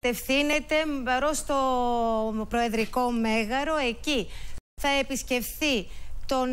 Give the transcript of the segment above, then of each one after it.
Ευθύνεται προς το Προεδρικό Μέγαρο. Εκεί θα επισκεφθεί τον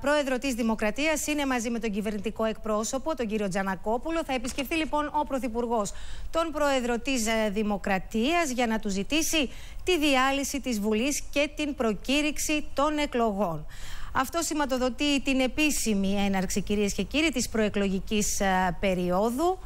πρόεδρο της Δημοκρατίας, είναι μαζί με τον κυβερνητικό εκπρόσωπο, τον κύριο Τζανακόπουλο. Θα επισκεφθεί λοιπόν ο Πρωθυπουργός τον πρόεδρο της Δημοκρατίας για να του ζητήσει τη διάλυση της Βουλής και την προκήρυξη των εκλογών. Αυτό σηματοδοτεί την επίσημη έναρξη, κυρίες και κύριοι, της προεκλογικής περίοδου.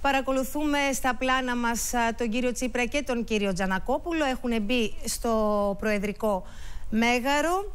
Παρακολουθούμε στα πλάνα μας τον κύριο Τσίπρα και τον κύριο Τζανακόπουλο. Έχουν μπει στο Προεδρικό Μέγαρο.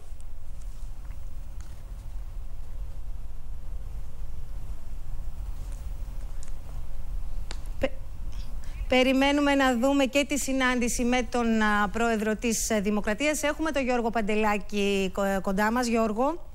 Περιμένουμε να δούμε και τη συνάντηση με τον πρόεδρο της Δημοκρατίας. Έχουμε τον Γιώργο Παντελάκη κοντά μας. Γιώργο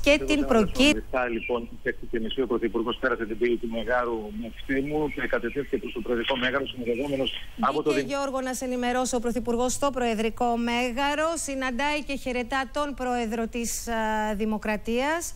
και την προκήρυξη. λοιπόν, και μισή ο Πρωθυπουργός πέρασε την πύλη του Μεγάρου με ευθύμου και κατευθύνθηκε προς το Προεδρικό Μέγαρο, συνοδευόμενο από το. Και Γιώργο, να σε ενημερώσω, ο Πρωθυπουργός στο Προεδρικό Μέγαρο συναντάει και χαιρετά τον Πρόεδρο της Δημοκρατίας.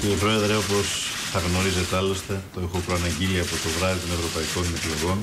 Κύριε Πρόεδρε, όπως θα γνωρίζετε άλλωστε, το έχω προαναγγείλει από το βράδυ των Ευρωπαϊκών Εκλογών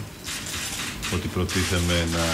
ότι προτίθεμαι να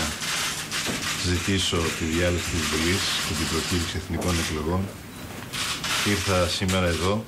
ζητήσω τη διάλυση της Βουλής και την προκήρυξη εθνικών εκλογών. Ήρθα σήμερα εδώ,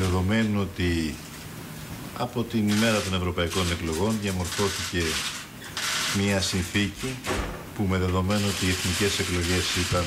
δεδομένου ότι από την ημέρα των Ευρωπαϊκών Εκλογών διαμορφώθηκε μια συνθήκη που με δεδομένο ότι οι εθνικές εκλογές ήταν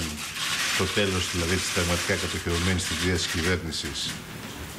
το τέλος δηλαδή της πραγματικά κατοχυρωμένης θητείας της κυβέρνησης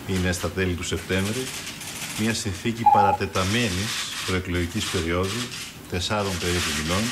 είναι στα τέλη του Σεπτέμβρη μια συνθήκη παρατεταμένης προεκλογικής περίοδου τεσσάρων περίπου μηνών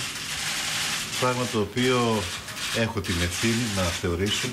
πράγμα το οποίο έχω την ευθύνη να θεωρήσω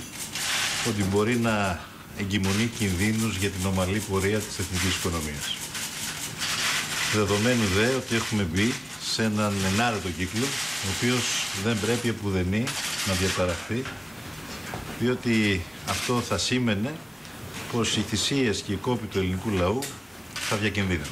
ότι μπορεί να εγκυμονεί κινδύνους για την ομαλή πορεία της εθνικής οικονομίας. Δεδομένου δε ότι έχουμε μπει σε έναν ενάρετο κύκλο, ο οποίος δεν πρέπει επουδενή να διαταραχθεί διότι αυτό θα σήμαινε πως οι θυσίες και οι κόποι του ελληνικού λαού θα διακινδύνουν.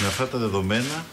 Με αυτά τα δεδομένα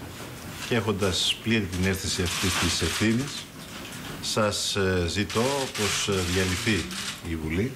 και έχοντας πλήρη την αίσθηση αυτής της ευθύνης, σας ε, ζητώ πως ε, διαλυθεί η Βουλή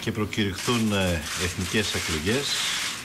και προκηρυχθούν ε, εθνικές εκλογές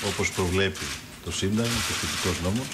όπως προβλέπει το Σύνταγμα, το Θετικός Νόμος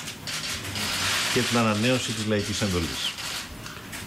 και την ανανέωση της λαϊκής εντολής.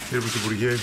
Κύριε Πρωθυπουργέ,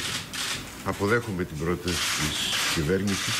αποδέχομαι την πρόταση της κυβέρνησης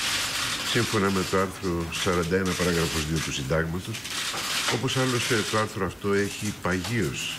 σύμφωνα με το άρθρο 41 παράγραφος 2 του συντάγματος όπως άλλωστε το άρθρο αυτό έχει παγίως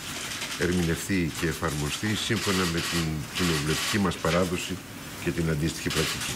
ερμηνευτεί και εφαρμοστεί σύμφωνα με την κοινοβουλευτική μας παράδοση και την αντίστοιχη πρακτική.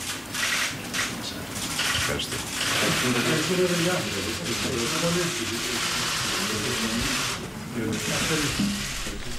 Ευχαριστώ.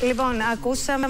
Λοιπόν, ακούσαμε